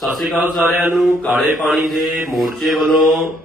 ਸਤਿ ਸ਼੍ਰੀ ਅਕਾਲ ਸਾਰਿਆਂ ਨੂੰ। ਕਾਲੇ ਪਾਣੀ ਦੇ ਮੋਰਚੇ ਵੱਲੋਂ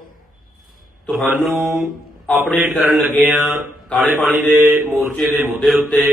ਤੁਹਾਨੂੰ ਅਪਡੇਟ ਕਰਨ ਲੱਗੇ ਆ ਕਾਲੇ ਪਾਣੀ ਦੇ ਮੋਰਚੇ ਦੇ ਮੁੱਦੇ ਉੱਤੇ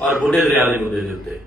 ਔਰ ਬੁੱਢੇ ਦਰਿਆ ਦੇ ਮੁੱਦੇ ਦੇ ਉੱਤੇ।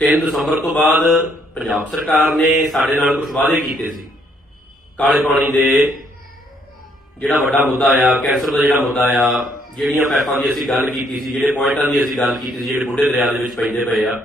3 ਦਸੰਬਰ ਤੋਂ ਬਾਅਦ ਪੰਜਾਬ ਸਰਕਾਰ ਨੇ ਸਾਡੇ ਨਾਲ ਕੁਝ ਵਾਅਦੇ ਕੀਤੇ ਸੀ। ਕਾਲੇ ਪਾਣੀ ਦੇ ਜਿਹੜਾ ਵੱਡਾ ਮੁੱਦਾ ਆ, ਕੈਂਸਰ ਦਾ ਜਿਹੜਾ ਮੁੱਦਾ ਆ, ਜਿਹੜੀਆਂ ਪੈਪਾਂ ਦੀ ਅਸੀਂ ਗੱਲ ਕੀਤੀ ਸੀ, ਜਿਹੜੇ ਪੁਆਇੰਟਾਂ ਦੀ ਅਸੀਂ ਗੱਲ ਕੀਤੀ ਸੀ, ਜਿਹੜੇ ਬੁੱਢੇ ਦਰਿਆ ਦੇ ਵਿੱਚ ਪੈਂਦੇ ਪਏ ਆ।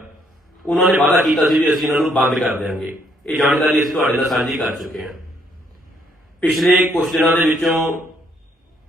ਉਹਨਾਂ ਨੇ ਵਾਅਦਾ ਕੀਤਾ ਸੀ ਵੀ ਅਸੀਂ ਇਹਨਾਂ ਨੂੰ ਬੰਦ ਕਰ ਦਿਆਂਗੇ। ਇਹ ਜਾਣਕਾਰੀ ਅਸੀਂ ਤੁਹਾਡੇ ਨਾਲ ਸਾਂਝੀ ਕਰ ਚੁੱਕੇ ਹਾਂ। ਪਿਛਲੇ ਕੁਝ ਦਿਨਾਂ ਦੇ ਵਿੱਚੋਂ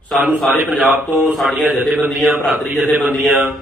ਸਾਨੂੰ ਸਾਰੇ ਪੰਜਾਬ ਤੋਂ ਸਾਡੀਆਂ ਜਥੇਬੰਦੀਆਂ, ਭਰਾਤਰੀ ਜਥੇਬੰਦੀਆਂ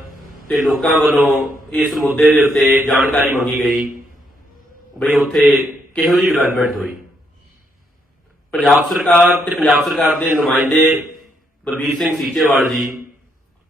ਤੇ ਲੋਕਾਂ ਵੱਲੋਂ ਇਸ ਮੁੱਦੇ ਦੇ ਉੱਤੇ ਜਾਣਕਾਰੀ ਮੰਗੀ ਗਈ। ਬਈ ਉੱਥੇ ਕਿਹੋ ਜਿਹੀ ਡਿਵੈਲਪਮੈਂਟ ਹੋਈ? ਪੰਜਾਬ ਸਰਕਾਰ ਤੇ ਪੰਜਾਬ ਸਰਕਾਰ ਦੇ ਨੁਮਾਇੰਦੇ ਬਲਬੀਰ ਸਿੰਘ ਸੀਚੇਵਾਲ ਜੀ,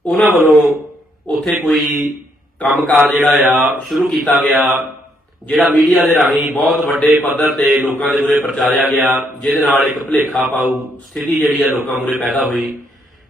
ਉਹਨਾਂ ਵੱਲੋਂ ਉੱਥੇ ਕੋਈ ਕੰਮਕਾਰ ਜਿਹੜਾ ਆ, ਸ਼ੁਰੂ ਕੀਤਾ ਗਿਆ। ਜਿਹੜਾ ਮੀਡੀਆ ਦੇ ਰਾਹੀਂ ਬਹੁਤ ਵੱਡੇ ਪੱਧਰ ਤੇ ਲੋਕਾਂ ਦੇ ਮੂਹਰੇ ਪ੍ਰਚਾਰਿਆ ਗਿਆ, ਜਿਹਦੇ ਨਾਲ ਇੱਕ ਭੁਲੇਖਾ ਪਾਉ ਸਥਿਤੀ ਜਿਹੜੀ ਆ ਲੋਕਾਂ ਮੂਹਰੇ ਪੈਦਾ ਹੋਈ।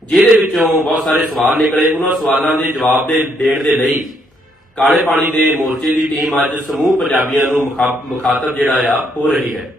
ਜਿਹਦੇ ਵਿੱਚੋਂ ਬਹੁਤ ਸਾਰੇ ਸਵਾਲ ਨਿਕਲੇ। ਉਹਨਾਂ ਸਵਾਲਾਂ ਦੇ ਜਵਾਬ ਦੇ ਦੇਣ ਦੇ ਲਈ ਕਾਲੇ ਪਾਣੀ ਦੇ ਮੋਰਚੇ ਦੀ ਟੀਮ ਅੱਜ ਸਮੂਹ ਪੰਜਾਬੀਆਂ ਨੂੰ ਮੁਖਾ- ਮੁਖਾਤਬ ਜਿਹੜਾ ਆ, ਹੋ ਰਹੀ ਹੈ।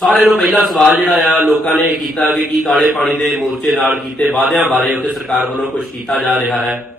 ਸਾਰਿਆਂ ਨੂੰ ਪਹਿਲਾ ਸਵਾਲ ਜਿਹੜਾ ਆ, ਲੋਕਾਂ ਨੇ ਇਹ ਕੀਤਾ ਕਿ ਕੀ ਕਾਲੇ ਪਾਣੀ ਦੇ ਮੋਰਚੇ ਨਾਲ ਕੀਤੇ ਵਾਅਦਿਆਂ ਬਾਰੇ ਉੱਥੇ ਸਰਕਾਰ ਵੱਲੋਂ ਕੁਝ ਕੀਤਾ ਜਾ ਰਿਹਾ ਹੈ।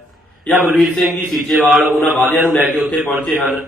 ਜਾਂ ਬਲਵੀਰ ਸਿੰਘ ਜੀ ਸੀਚੇਵਾਲ ਉਹਨਾਂ ਵਾਅਦਿਆਂ ਨੂੰ ਲੈ ਕੇ ਉੱਥੇ ਪਹੁੰਚੇ ਹਨ।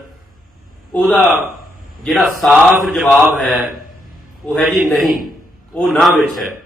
ਉਹਦਾ ਜਿਹੜਾ ਸਾਫ਼ ਜਵਾਬ ਹੈ, ਉਹ ਹੈ ਜੀ ਨਹੀਂ, ਉਹ ਨਾ ਵਿੱਚ ਹੈ।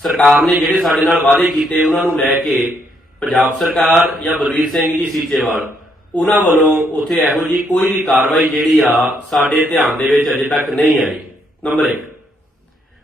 ਸਰਕਾਰ ਨੇ ਜਿਹੜੇ ਸਾਡੇ ਨਾਲ ਵਾਅਦੇ ਕੀਤੇ, ਉਹਨਾਂ ਨੂੰ ਲੈ ਕੇ ਪੰਜਾਬ ਸਰਕਾਰ ਜਾਂ ਬਲਵੀਰ ਸਿੰਘ ਜੀ ਸੀਚੇਵਾਲ, ਉਹਨਾਂ ਵੱਲੋਂ ਉੱਥੇ ਇਹੋ ਜੀ ਕੋਈ ਵੀ ਕਾਰਵਾਈ ਜਿਹੜੀ ਆ, ਸਾਡੇ ਧਿਆਨ ਦੇ ਵਿੱਚ ਅਜੇ ਤੱਕ ਨਹੀਂ ਆਈ। ਨੰਬਰ 1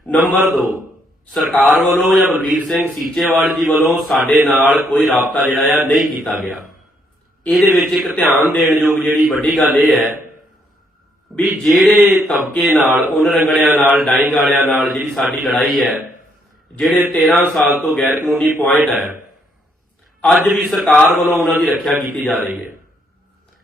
ਨੰਬਰ 2 ਸਰਕਾਰ ਵੱਲੋਂ ਜਾਂ ਬਲਬੀਰ ਸਿੰਘ ਸੀਚੇਵਾਲ ਜੀ ਵੱਲੋਂ ਸਾਡੇ ਨਾਲ ਕੋਈ ਰਾਬਤਾ ਜਿਹੜਾ ਆ ਨਹੀਂ ਕੀਤਾ ਗਿਆ। ਇਹਦੇ ਵਿੱਚ ਇੱਕ ਧਿਆਨ ਦੇਣ ਯੋਗ ਜਿਹੜੀ ਵੱਡੀ ਗੱਲ ਇਹ ਹੈ ਵੀ ਜਿਹੜੇ ਤਬਕੇ ਨਾਲ ਉਹਨਾਂ ਰੰਗੜਿਆਂ ਨਾਲ ਡਾਈਂਗ ਵਾਲਿਆਂ ਨਾਲ ਜਿਹੜੀ ਸਾਡੀ ਲੜਾਈ ਹੈ, ਜਿਹੜੇ 13 ਸਾਲ ਤੋਂ ਗੈਰ ਕਾਨੂੰਨੀ ਪੁਆਇੰਟ ਹੈ, ਅੱਜ ਵੀ ਸਰਕਾਰ ਵੱਲੋਂ ਉਹਨਾਂ ਦੀ ਰੱਖਿਆ ਕੀਤੀ ਜਾ ਰਹੀ ਹੈ।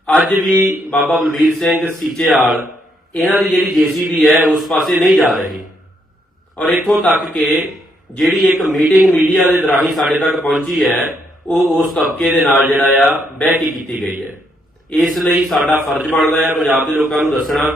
ਅੱਜ ਵੀ ਬਾਬਾ ਬਲਬੀਰ ਸਿੰਘ ਸੀਚੇਵਾਲ, ਇਹਨਾਂ ਦੀ ਜਿਹੜੀ ਜੀਸੀਬੀ ਹੈ, ਉਸ ਪਾਸੇ ਨਹੀਂ ਜਾ ਰਹੀ। ਔਰ ਇੱਥੋਂ ਤੱਕ ਕਿ ਜਿਹੜੀ ਇੱਕ ਮੀਟਿੰਗ ਮੀਡੀਆ ਦੇ ਰਾਹੀਂ ਸਾਡੇ ਤੱਕ ਪਹੁੰਚੀ ਹੈ, ਉਹ ਉਸ ਤਬਕੇ ਦੇ ਨਾਲ ਜਿਹੜਾ ਆ, ਬਹਿ ਕੀਤੀ ਗਈ ਹੈ। ਇਸ ਲਈ ਸਾਡਾ ਫਰਜ਼ ਬਣਦਾ ਹੈ ਪੰਜਾਬ ਦੇ ਲੋਕਾਂ ਨੂੰ ਦੱਸਣਾ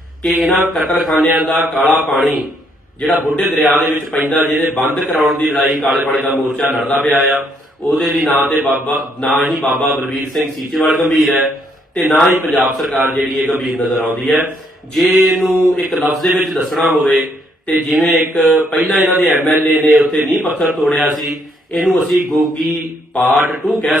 ਕਿ ਇਹਨਾਂ ਕਤਲਖਾਨਿਆਂ ਦਾ ਕਾਲਾ ਪਾਣੀ, ਜਿਹੜਾ ਬੁੱਢੇ ਦਰਿਆ ਦੇ ਵਿੱਚ ਪੈਂਦਾ, ਜਿਹਦੇ ਬੰਦ ਕਰਾਉਣ ਦੀ ਲੜਾਈ ਕਾਲੇ ਪਾਣੀ ਦਾ ਮੋਰਚਾ ਲੜਦਾ ਪਿਆ ਆ, ਉਹਦੇ ਲਈ ਨਾ ਤੇ ਬਾਬਾ, ਨਾ ਹੀ ਬਾਬਾ ਬਲਵੀਰ ਸਿੰਘ ਸੀਚੇਵਾਲ ਗੰਭੀਰ ਹੈ ਤੇ ਨਾ ਹੀ ਪੰਜਾਬ ਸਰਕਾਰ ਜਿਹੜੀ ਇਹ ਗੰਭੀਰ ਨਜ਼ਰ ਆਉਂਦੀ ਹੈ। ਜੇ ਇਹਨੂੰ ਇੱਕ ਲਫ਼ਜ਼ ਦੇ ਵਿੱਚ ਦੱਸਣਾ ਹੋਵੇ ਤੇ ਜਿਵੇਂ ਇੱਕ ਪਹਿਲਾਂ ਇਹਨਾਂ ਦੇ ਐਮਐਲਏ ਨੇ ਉੱਥੇ ਨੀਂਹ ਪੱਥਰ ਤੋੜਿਆ ਸੀ, ਇਹਨੂੰ ਅਸੀਂ ਗੋਗੀ ਪਾਰਟ 2 ਕਹਿ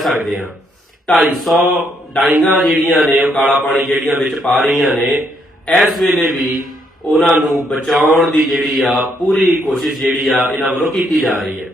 ਸਕਦੇ ਹਾਂ। 250 ਡਾਈਂਗਾਂ ਜਿਹੜੀਆਂ ਨੇ, ਉਹ ਕਾਲਾ ਪਾਣੀ ਜਿਹੜੀਆਂ ਵਿੱਚ ਪਾ ਰਹੀਆਂ ਨੇ, ਇਸ ਵੇਲੇ ਵੀ ਉਹਨਾਂ ਨੂੰ ਬਚਾਉਣ ਦੀ ਜਿਹੜੀ ਆ, ਪੂਰੀ ਕੋਸ਼ਿਸ਼ ਜਿਹੜੀ ਆ, ਇਹਨਾਂ ਵੱਲੋਂ ਕੀਤੀ ਜਾ ਰਹੀ ਹੈ।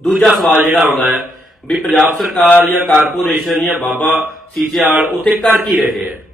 ਦੂਜਾ ਸਵਾਲ ਜਿਹੜਾ ਆਉਂਦਾ ਹੈ ਵੀ ਪੰਜਾਬ ਸਰਕਾਰ ਜਾਂ ਕਾਰਪੋਰੇਸ਼ਨ ਜਾਂ ਬਾਬਾ ਸੀਚੇਵਾਲ ਉੱਥੇ ਕਰ ਕੀ ਰਹੇ ਹੈ?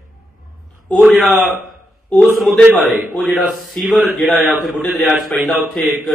ਉਹ ਜਿਹੜਾ ਉਸ ਮੁੱਦੇ ਬਾਰੇ, ਉਹ ਜਿਹੜਾ ਸੀਵਰ ਜਿਹੜਾ ਆ, ਉੱਥੇ ਬੁੱਢੇ ਦਰਿਆ 'ਚ ਪੈਂਦਾ, ਉੱਥੇ ਇੱਕ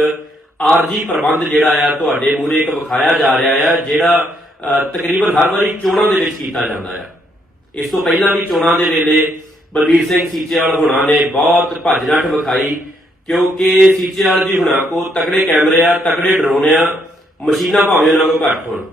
ਆਰਜੀ ਪ੍ਰਬੰਧ ਜਿਹੜਾ ਆ, ਤੁਹਾਡੇ ਮੂਰੇ ਇੱਕ ਵਿਖਾਇਆ ਜਾ ਰਿਹਾ ਆ, ਜਿਹੜਾ ਤਕਰੀਬਨ ਹਰ ਵਾਰੀ ਚੋਣਾਂ ਦੇ ਵਿੱਚ ਕੀਤਾ ਜਾਂਦਾ ਆ। ਇਸ ਤੋਂ ਪਹਿਲਾਂ ਵੀ ਚੋਣਾਂ ਦੇ ਵੇਲੇ ਬਲਬੀਰ ਸਿੰਘ ਸੀਚੇਵਾਲ ਹੁਣਾਂ ਨੇ ਬਹੁਤ ਭੱਜਨੱਠ ਵਿਖਾਈ, ਕਿਉਂਕਿ ਸੀਚੇਵਾਲ ਜੀ ਹੁਣਾਂ ਕੋ ਤਕੜੇ ਕੈਮਰੇ ਆ, ਤਕੜੇ ਡਰੋਨ ਆ, ਮਸ਼ੀਨਾਂ ਭਾਵੇਂ ਉਹਨਾਂ ਕੋਲ ਘੱਟ ਹੋਣ।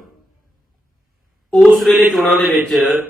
ਉਸ ਵੇਲੇ ਚੋਣਾਂ ਦੇ ਵਿੱਚ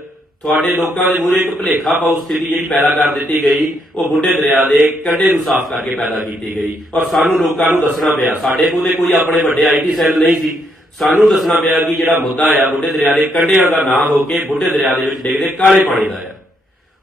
ਤੁਹਾਡੇ ਲੋਕਾਂ ਦੇ ਮੂਹਰੇ ਇੱਕ ਭੁਲੇਖਾ ਪਾਉ ਸਥਿਤੀ ਜਿਹੜੀ ਪੈਦਾ ਕਰ ਦਿੱਤੀ ਗਈ, ਉਹ ਬੁੱਢੇ ਦਰਿਆ ਦੇ ਕੰਢੇ ਨੂੰ ਸਾਫ਼ ਕਰਕੇ ਪੈਦਾ ਕੀਤੀ ਗਈ। ਔਰ ਸਾਨੂੰ ਲੋਕਾਂ ਨੂੰ ਦੱਸਣਾ ਪਿਆ, ਸਾਡੇ ਕੋਲ ਕੋਈ ਆਪਣੇ ਵੱਡੇ ਆਈਟੀ ਸੈੱਲ ਨਹੀਂ ਸੀ। ਸਾਨੂੰ ਦੱਸਣਾ ਪਿਆ ਕਿ ਜਿਹੜਾ ਮੁੱਦਾ ਆ, ਬੁੱਢੇ ਦਰਿਆ ਦੇ ਕੰਢਿਆਂ ਦਾ ਨਾ ਹੋ ਕੇ ਬੁੱਢੇ ਦਰਿਆ ਦੇ ਵਿੱਚ ਡਿੱਗਦੇ ਕਾਲੇ ਪਾਣੀ ਦਾ ਆ।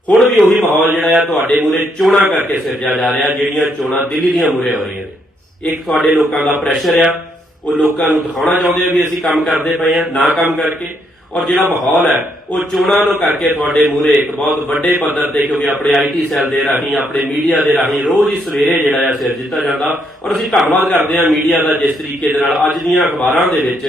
ਹੁਣ ਵੀ ਉਹੀ ਮਾਹੌਲ ਜਿਹੜਾ ਆ, ਤੁਹਾਡੇ ਮੂਹਰੇ ਚੋਣਾਂ ਕਰਕੇ ਸਿਰਜਿਆ ਜਾ ਰਿਹਾ, ਜਿਹੜੀਆਂ ਚੋਣਾਂ ਦਿੱਲੀ ਦੀਆਂ ਮੂਹਰੇ ਹੋ ਰਹੀਆਂ ਨੇ। ਇੱਕ ਤੁਹਾਡੇ ਲੋਕਾਂ ਦਾ ਪ੍ਰੈਸ਼ਰ ਆ, ਉਹ ਲੋਕਾਂ ਨੂੰ ਦਿਖਾਉਣਾ ਚਾਹੁੰਦੇ ਆ ਵੀ ਅਸੀਂ ਕੰਮ ਕਰਦੇ ਪਏ ਆ, ਨਾ ਕੰਮ ਕਰਕੇ। ਔਰ ਜਿਹੜਾ ਮਾਹੌਲ ਹੈ, ਉਹ ਚੋਣਾਂ ਨੂੰ ਕਰਕੇ ਤੁਹਾਡੇ ਮੂਹਰੇ ਇੱਕ ਬਹੁਤ ਵੱਡੇ ਪੱਧਰ ਤੇ, ਕਿਉਂਕਿ ਆਪਣੇ ਆਈਟੀ ਸੈੱਲ ਦੇ ਰਾਹੀਂ, ਆਪਣੇ ਮੀਡੀਆ ਦੇ ਰਾਹੀਂ ਰੋਜ਼ ਹੀ ਸਵੇਰੇ ਜਿਹੜਾ ਹੈ ਸਿਰ ਦਿੱਤਾ ਜਾਂਦਾ। ਔਰ ਅਸੀਂ ਧੰਨਵਾਦ ਕਰਦੇ ਹਾਂ ਮੀਡੀਆ ਦਾ ਜਿਸ ਤਰੀਕੇ ਦੇ ਨਾਲ ਅੱਜ ਦੀਆਂ ਅਖਬਾਰਾਂ ਦੇ ਵਿੱਚ,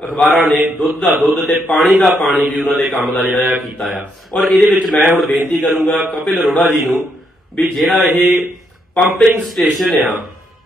ਅਖਬਾਰਾਂ ਨੇ ਦੁੱਧ ਦਾ ਦੁੱਧ ਤੇ ਪਾਣੀ ਦਾ ਪਾਣੀ ਵੀ ਉਹਨਾਂ ਦੇ ਕੰਮ ਦਾ ਜਿਹੜਾ ਹੈ ਕੀਤਾ ਆ। ਔਰ ਇਹਦੇ ਵਿੱਚ ਮੈਂ ਹੁਣ ਬੇਨਤੀ ਕਰੂੰਗਾ ਕਪਿਲ ਅਰੋੜਾ ਜੀ ਨੂੰ ਵੀ ਜਿਹੜਾ ਇਹ ਪੰਪਿੰਗ ਸਟੇਸ਼ਨ ਆ,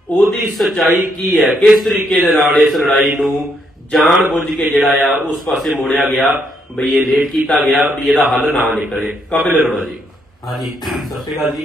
ਉਹਦੀ ਸਚਾਈ ਕੀ ਹੈ? ਕਿਸ ਤਰੀਕੇ ਦੇ ਨਾਲ ਇਸ ਲੜਾਈ ਨੂੰ ਜਾਣ ਬੁੱਝ ਕੇ ਜਿਹੜਾ ਆ, ਉਸ ਪਾਸੇ ਮੋੜਿਆ ਗਿਆ। ਬਈ ਇਹ ਲੇਟ ਕੀਤਾ ਗਿਆ ਵੀ ਇਹਦਾ ਹੱਲ ਨਾ ਨਿਕਲੇ। ਕਪਿਲ ਅਰੋੜਾ ਜੀ ਹਾਂਜੀ, ਸਤਿ ਸ਼੍ਰੀ ਅਕਾਲ ਜੀ।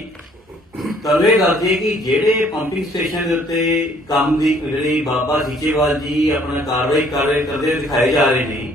ਤੁਹਾਨੂੰ ਇਹ ਦੱਸਦੇ ਕਿ ਜਿਹੜੇ ਪੰਪਿੰਗ ਸਟੇਸ਼ਨ ਦੇ ਉੱਤੇ ਕੰਮ ਦੀ, ਜਿਹੜੀ ਬਾਬਾ ਸੀਚੇਵਾਲ ਜੀ ਆਪਣਾ ਕਾਰਵਾਈ ਕਰ ਰਹੇ, ਕਰਦੇ ਦਿਖਾਏ ਜਾ ਰਹੇ ਨੇ,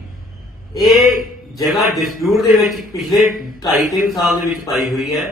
ਇਹ ਜਗ੍ਹਾ ਡਿਸਪਿਊਟ ਦੇ ਵਿੱਚ ਪਿਛਲੇ 2.5-3 ਸਾਲ ਦੇ ਵਿੱਚ ਪਾਈ ਹੋਈ ਹੈ।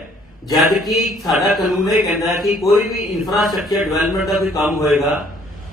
ਜਦ ਕਿ ਸਾਡਾ ਕਾਨੂੰਨ ਇਹ ਕਹਿੰਦਾ ਕਿ ਕੋਈ ਵੀ ਇਨਫਰਾਸਟ੍ਰਕਚਰ ਡਿਵੈਲਪਮੈਂਟ ਦਾ ਕੋਈ ਕੰਮ ਹੋਏਗਾ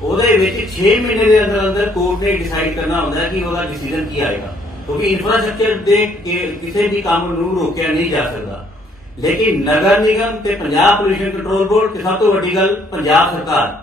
ਉਹਦੇ ਵਿੱਚ 6 ਮਹੀਨੇ ਦੇ ਅੰਦਰ ਅੰਦਰ ਕੋਰਟ ਨੇ ਡਿਸਾਈਡ ਕਰਨਾ ਹੁੰਦਾ ਕਿ ਉਹਦਾ ਡਿਸੀਜਨ ਕੀ ਆਏਗਾ। ਕਿਉਂਕਿ ਇਨਫਰਾਸਟ੍ਰਕਚਰ ਦੇ ਕਿਸੇ ਵੀ ਕੰਮ ਨੂੰ ਰੋਕਿਆ ਨਹੀਂ ਜਾ ਸਕਦਾ। ਲੇਕਿਨ ਨਗਰ ਨਿਗਮ ਤੇ ਪੰਜਾਬ ਪੋਲਿਊਸ਼ਨ ਕੰਟਰੋਲ ਬੋਰਡ ਤੇ ਸਭ ਤੋਂ ਵੱਡੀ ਗੱਲ ਪੰਜਾਬ ਸਰਕਾਰ।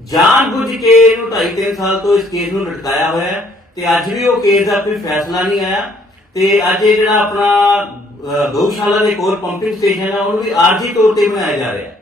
ਜਾਣ ਬੁੱਝ ਕੇ ਇਹਨੂੰ 2.5 ਸਾਲ ਤੋਂ ਇਸ ਕੇਸ ਨੂੰ ਲਟਕਾਇਆ ਹੋਇਆ ਹੈ ਤੇ ਅੱਜ ਵੀ ਉਹ ਕੇਸ ਦਾ ਕੋਈ ਫੈਸਲਾ ਨਹੀਂ ਆਇਆ। ਤੇ ਅੱਜ ਇਹ ਜਿਹੜਾ ਆਪਣਾ ਗਊਸ਼ਾਲਾ ਦੇ ਕੋਲ ਪੰਪਿੰਗ ਸਟੇਸ਼ਨ ਹੈ, ਉਹਨੂੰ ਵੀ ਆਰਜੀ ਤੌਰ ਤੇ ਬਣਾਇਆ ਜਾ ਰਿਹਾ ਹੈ।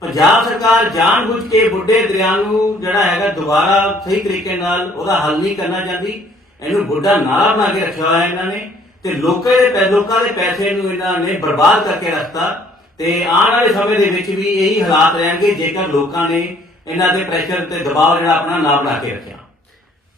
ਪੰਜਾਬ ਸਰਕਾਰ ਜਾਣ ਬੁੱਝ ਕੇ ਬੁੱਢੇ ਦਰਿਆ ਨੂੰ ਜਿਹੜਾ ਹੈਗਾ ਦੁਬਾਰਾ ਸਹੀ ਤਰੀਕੇ ਨਾਲ ਉਹਦਾ ਹੱਲ ਨਹੀਂ ਕਰਨਾ ਚਾਹੁੰਦੀ। ਇਹਨੂੰ ਬੁੱਢਾ ਨਾਲਾ ਬਣਾ ਕੇ ਰੱਖਿਆ ਹੋਇਆ ਇਹਨਾਂ ਨੇ ਤੇ ਲੋਕਾਂ ਦੇ ਪੈ- ਲੋਕਾਂ ਦੇ ਪੈਸੇ ਨੂੰ ਇਹਨਾਂ ਨੇ ਬਰਬਾਦ ਕਰਕੇ ਰੱਖਤਾ। ਤੇ ਆਉਣ ਵਾਲੇ ਸਮੇਂ ਦੇ ਵਿੱਚ ਵੀ ਇਹੀ ਹਾਲਾਤ ਰਹਿਣਗੇ ਜੇਕਰ ਲੋਕਾਂ ਨੇ ਇਹਨਾਂ ਦੇ ਪ੍ਰੈਸ਼ਰ ਤੇ ਦਬਾਅ ਜਿਹੜਾ ਆਪਣਾ ਨਾ ਬਣਾ ਕੇ ਰੱਖਿਆ।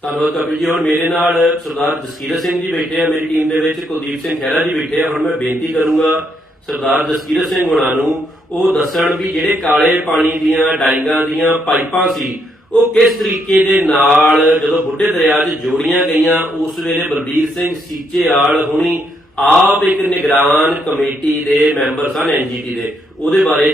ਧੰਨਵਾਦ ਕਪਿਲ ਜੀ। ਹੁਣ ਮੇਰੇ ਨਾਲ ਸਰਦਾਰ ਜਸਕੀਰ ਸਿੰਘ ਜੀ ਬੈਠੇ ਆ, ਮੇਰੀ ਟੀਮ ਦੇ ਵਿੱਚ ਕੁਲਦੀਪ ਸਿੰਘ ਖਹਿਰਾ ਜੀ ਬੈਠੇ ਆ। ਹੁਣ ਮੈਂ ਬੇਨਤੀ ਕਰੂੰਗਾ ਸਰਦਾਰ ਜਸਕੀਰਤ ਸਿੰਘ ਹੁਣਾਂ ਨੂੰ ਉਹ ਦੱਸਣ ਵੀ ਜਿਹੜੇ ਕਾਲੇ ਪਾਣੀ ਦੀਆਂ ਡਾਈਂਗਾਂ ਦੀਆਂ ਪਾਈਪਾਂ ਸੀ, ਉਹ ਕਿਸ ਤਰੀਕੇ ਦੇ ਨਾਲ ਜਦੋਂ ਬੁੱਢੇ ਦਰਿਆ 'ਚ ਜੋੜੀਆਂ ਗਈਆਂ, ਉਸ ਵੇਲੇ ਬਲਬੀਰ ਸਿੰਘ ਸੀਚੇਵਾਲ ਹੁਣੀ ਆਪ ਇੱਕ ਨਿਗਰਾਨ ਕਮੇਟੀ ਦੇ ਮੈਂਬਰ ਸਨ ਐਨਜੀਟੀ ਦੇ। ਉਹਦੇ ਬਾਰੇ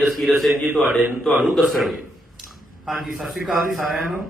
ਜਸਕੀਰਤ ਸਿੰਘ ਜੀ ਤੁਹਾਡੇ, ਤੁਹਾਨੂੰ ਦੱਸਣਗੇ। ਹਾਂਜੀ, ਸਤਿ ਸ਼੍ਰੀ ਅਕਾਲ ਜੀ ਸਾਰਿਆਂ ਨੂੰ।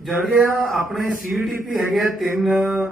ਜਿਹੜੇ ਆ ਆਪਣੇ ਸੀਡੀਪੀ ਹੈਗੇ ਆ ਤਿੰਨ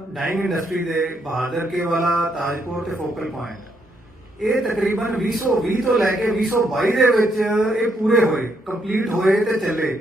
ਡਾਈਂਗ ਇੰਡਸਟਰੀ ਦੇ, ਬਹਾਦਰ ਕੇ ਵਾਲਾ ਤਾਜਪੁਰ ਤੇ ਫੋਕਲ ਪੁਆਇੰਟ। ਇਹ ਤਕਰੀਬਨ 2020 ਤੋਂ ਲੈ ਕੇ 2022 ਦੇ ਵਿੱਚ ਇਹ ਪੂਰੇ ਹੋਏ, ਕੰਪਲੀਟ ਹੋਏ ਤੇ ਚੱਲੇ।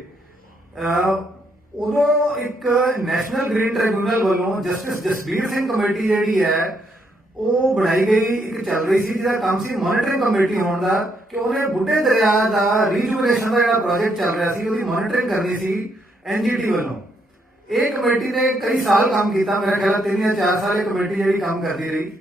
ਉਦੋਂ ਇੱਕ ਨੈਸ਼ਨਲ ਗ੍ਰੀਨ ਟ੍ਰਿਬਿਊਨਲ ਵੱਲੋਂ ਜਸਟਿਸ ਜਸਬੀਰ ਸਿੰਘ ਕਮੇਟੀ ਜਿਹੜੀ ਹੈ, ਉਹ ਬਣਾਈ ਗਈ, ਇੱਕ ਚੱਲ ਰਹੀ ਸੀ, ਜਿਹਦਾ ਕੰਮ ਸੀ ਮੋਨਿਟਰਿੰਗ ਕਮੇਟੀ ਹੋਣ ਦਾ, ਕਿ ਉਹਨੇ ਬੁੱਢੇ ਦਰਿਆ ਦਾ ਰੀਜੂਨੇਸ਼ਨ ਦਾ ਜਿਹੜਾ ਪ੍ਰੋਜੈਕਟ ਚੱਲ ਰਿਹਾ ਸੀ, ਉਹਦੀ ਮੋਨਿਟਰਿੰਗ ਕਰਨੀ ਸੀ। ਐਨਜੀਟੀ ਵੱਲੋਂ। ਇਹ ਕਮੇਟੀ ਨੇ ਕਈ ਸਾਲ ਕੰਮ ਕੀਤਾ। ਮੇਰਾ ਖਿਆਲ ਤਿੰਨ ਜਾਂ ਚਾਰ ਸਾਲ ਇਹ ਕਮੇਟੀ ਜਿਹੜੀ ਕੰਮ ਕਰਦੀ ਰਹੀ।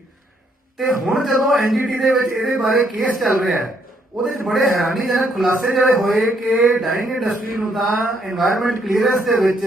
ਤੇ ਹੁਣ ਜਦੋਂ ਐਨਜੀਟੀ ਦੇ ਵਿੱਚ ਇਹਦੇ ਬਾਰੇ ਕੇਸ ਚੱਲ ਰਿਹਾ ਹੈ, ਉਹਦੇ ਵਿੱਚ ਬੜੇ ਹੈਰਾਨੀਜਨਕ ਖੁਲਾਸੇ ਜਿਹੜੇ ਹੋਏ ਕਿ ਡਾਈਨਿੰਗ ਇੰਡਸਟਰੀ ਨੂੰ ਤਾਂ এনवायरमेंट ਕਲੀਅਰੈਂਸ ਦੇ ਵਿੱਚ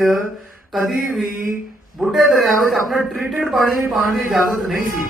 ਕਦੀ ਵੀ ਬੁੱਢੇ ਦਰਿਆ ਵਿੱਚ ਆਪਣਾ ਟ੍ਰੀਟਡ ਪਾਣੀ ਪਾਣ ਦੀ ਇਜਾਜ਼ਤ ਨਹੀਂ ਸੀ।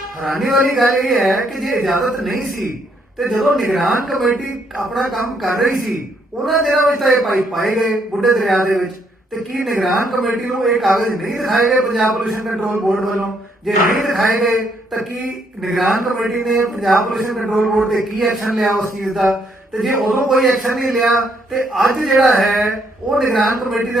ਹੈਰਾਨੀ ਵਾਲੀ ਗੱਲ ਇਹ ਹੈ ਕਿ ਜੇ ਇਜਾਜ਼ਤ ਨਹੀਂ ਸੀ ਤੇ ਜਦੋਂ ਨਿਗਰਾਨ ਕਮੇਟੀ ਆਪਣਾ ਕੰਮ ਕਰ ਰਹੀ ਸੀ, ਉਹਨਾਂ ਦਿਨਾਂ ਵਿੱਚ ਤਾਂ ਇਹ ਪਾਈਪ ਪਾਏ ਗਏ ਬੁੱਢੇ ਦਰਿਆ ਦੇ ਵਿੱਚ। ਤੇ ਕੀ ਨਿਗਰਾਨ ਕਮੇਟੀ ਨੂੰ ਇਹ ਕਾਗਜ਼ ਨਹੀਂ ਦਿਖਾਏ ਗਏ ਪੰਜਾਬ ਪੋਲਿਊਸ਼ਨ ਕੰਟਰੋਲ ਬੋਰਡ ਵੱਲੋਂ? ਜੇ ਨਹੀਂ ਦਿਖਾਏ ਗਏ, ਤਾਂ ਕੀ ਨਿਗਰਾਨ ਕਮੇਟੀ ਨੇ ਪੰਜਾਬ ਪੋਲਿਊਸ਼ਨ ਕੰਟਰੋਲ ਬੋਰਡ ਤੇ ਕੀ ਐਕਸ਼ਨ ਲਿਆ ਉਸ ਚੀਜ਼ ਦਾ? ਤੇ ਜੇ ਉਦੋਂ ਕੋਈ ਐਕਸ਼ਨ ਨਹੀਂ ਲਿਆ, ਤੇ ਅੱਜ ਜਿਹੜਾ ਹੈ, ਉਹ ਨਿਗਰਾਨ ਕਮੇਟੀ ਦੇ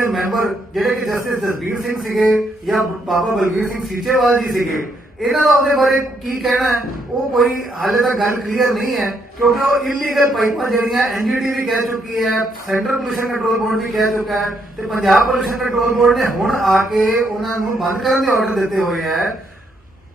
ਮੈਂਬਰ ਜਿਹੜੇ ਕਿ ਜਸਟਿਸ ਜਸਬੀਰ ਸਿੰਘ ਸੀਗੇ ਜਾਂ ਬਾਬਾ ਬਲਵੀਰ ਸਿੰਘ ਸੀਚੇਵਾਲ ਜੀ ਸੀਗੇ ਇਹਨਾਂ ਦਾ ਉਹਦੇ ਬਾਰੇ ਕੀ ਕਹਿਣਾ ਹੈ, ਉਹ ਕੋਈ ਹਾਲੇ ਤੱਕ ਗੱਲ ਕਲੀਅਰ ਨਹੀਂ ਹੈ, ਕਿਉਂਕਿ ਉਹ ਇਲੀਗਲ ਪਾਈਪਾਂ ਜਿਹੜੀਆਂ ਐਨਜੀਟੀ ਵੀ ਕਹਿ ਚੁੱਕੀ ਹੈ ਸੈਂਟਰਲ ਪੋਲਿਊਸ਼ਨ ਕੰਟਰੋਲ ਬੋਰਡ ਵੀ ਕਹਿ ਚੁੱਕਾ ਹੈ ਤੇ ਪੰਜਾਬ ਪੋਲਿਊਸ਼ਨ ਕੰਟਰੋਲ ਬੋਰਡ ਨੇ ਹੁਣ ਆ ਕੇ ਉਹਨਾਂ ਨੂੰ ਬੰਦ ਕਰਨ ਦੇ ਆਰਡਰ ਦਿੱਤੇ ਹੋਏ ਹੈ।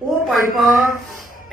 ਉਹ ਪਾਈਪਾਂ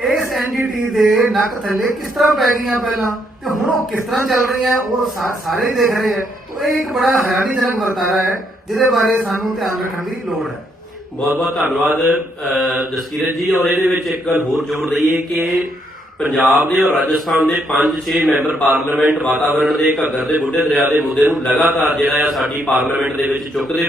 ਇਸ ਐਨਜੀਟੀ ਦੇ ਨੱਕ ਥੱਲੇ ਕਿਸ ਤਰ੍ਹਾਂ ਪੈ ਗਈਆਂ ਪਹਿਲਾਂ ਤੇ ਹੁਣ ਉਹ ਕਿਸ ਤਰ੍ਹਾਂ ਚੱਲ ਰਹੀਆਂ, ਉਹ ਸਾਰੇ ਹੀ ਦੇਖ ਰਹੇ ਹੈ। ਤਾਂ ਇਹ ਇੱਕ ਬੜਾ ਹੈਰਾਨੀਜਨਕ ਵਰਤਾਰਾ ਹੈ, ਜਿਹਦੇ ਬਾਰੇ ਸਾਨੂੰ ਧਿਆਨ ਰੱਖਣ ਦੀ ਲੋੜ ਹੈ। ਬਹੁਤ ਬਹੁਤ ਧੰਨਵਾਦ ਅਹ, ਜਸਕੀਰਤ ਜੀ। ਔਰ ਇਹਦੇ ਵਿੱਚ ਇੱਕ ਗੱਲ ਹੋਰ ਜੋੜ ਦਈਏ ਕਿ ਪੰਜਾਬ ਦੇ ਔਰ ਰਾਜਸਥਾਨ ਦੇ 5-6 ਮੈਂਬਰ ਪਾਰਲੀਮੈਂਟ ਵਾਤਾਵਰਣ ਦੇ ਘੱਗਰ ਦੇ ਬੁੱਢੇ ਦਰਿਆ ਦੇ ਮੁੱਦੇ ਨੂੰ ਲਗਾਤਾਰ ਜਿਹੜਾ ਆ ਸਾਡੀ ਪਾਰਲੀਮੈਂਟ ਦੇ ਵਿੱਚ ਚੁੱਕਦੇ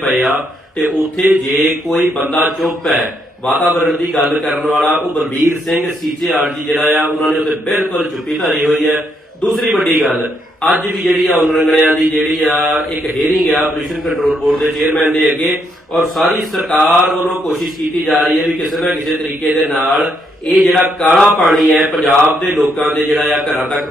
ਪਏ ਆ ਤੇ ਉੱਥੇ ਜੇ ਕੋਈ ਬੰਦਾ ਚੁੱਪ ਹੈ ਵਾਤਾਵਰਣ ਦੀ ਗੱਲ ਕਰਨ ਵਾਲਾ ਉਹ ਬਲਬੀਰ ਸਿੰਘ ਸੀਚੇਵਾਲ ਜੀ ਜਿਹੜਾ ਆ, ਉਹਨਾਂ ਨੇ ਉੱਤੇ ਬਿਲਕੁਲ ਚੁੱਪੀ ਧਾਰੀ ਹੋਈ ਹੈ। ਦੂਸਰੀ ਵੱਡੀ ਗੱਲ, ਅੱਜ ਵੀ ਜਿਹੜੀ ਆ ਉਨਰੰਗਣਿਆਂ ਦੀ ਜਿਹੜੀ ਆ ਇੱਕ ਹੀਅਰਿੰਗ ਆ ਪੋਲਿਊਸ਼ਨ ਕੰਟਰੋਲ ਬੋਰਡ ਦੇ ਚੇਅਰਮੈਨ ਦੇ ਅੱਗੇ, ਔਰ ਸਾਰੀ ਸਰਕਾਰ ਵੱਲੋਂ ਕੋਸ਼ਿਸ਼ ਕੀਤੀ ਜਾ ਰਹੀ ਹੈ ਵੀ ਕਿਸੇ ਨਾ ਕਿਸੇ ਤਰੀਕੇ ਦੇ ਨਾਲ ਇਹ ਜਿਹੜਾ ਕਾਲਾ ਪਾਣੀ ਹੈ, ਪੰਜਾਬ ਦੇ ਲੋਕਾਂ ਦੇ ਜਿਹੜਾ ਆ ਘਰਾਂ ਤੱਕ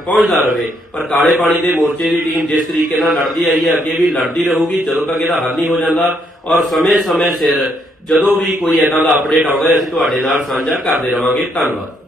ਪਹੁੰਚਦਾ ਰਹੇ। ਪਰ ਕਾਲੇ ਪਾਣੀ ਦੇ ਮੋਰਚੇ ਦੀ ਟੀਮ ਜਿਸ ਤਰੀਕੇ ਨਾਲ ਲੜਦੀ ਆਈ ਹੈ, ਅੱਗੇ ਵੀ ਲੜਦੀ ਰਹੂਗੀ, ਜਦੋਂ ਤੱਕ ਇਹਦਾ ਹੱਲ ਨਹੀਂ ਹੋ ਜਾਂਦਾ, ਔਰ ਸਮੇਂ-ਸਮੇਂ ਸਿਰ ਜਦੋਂ ਵੀ ਕੋਈ ਏਦਾਂ ਦਾ ਅਪਡੇਟ ਆਉਂਦਾ ਹੈ, ਅਸੀਂ ਤੁਹਾਡੇ ਨਾਲ ਸਾਂਝਾ ਕਰਦੇ ਰਵਾਂਗੇ। ਧੰਨਵਾਦ।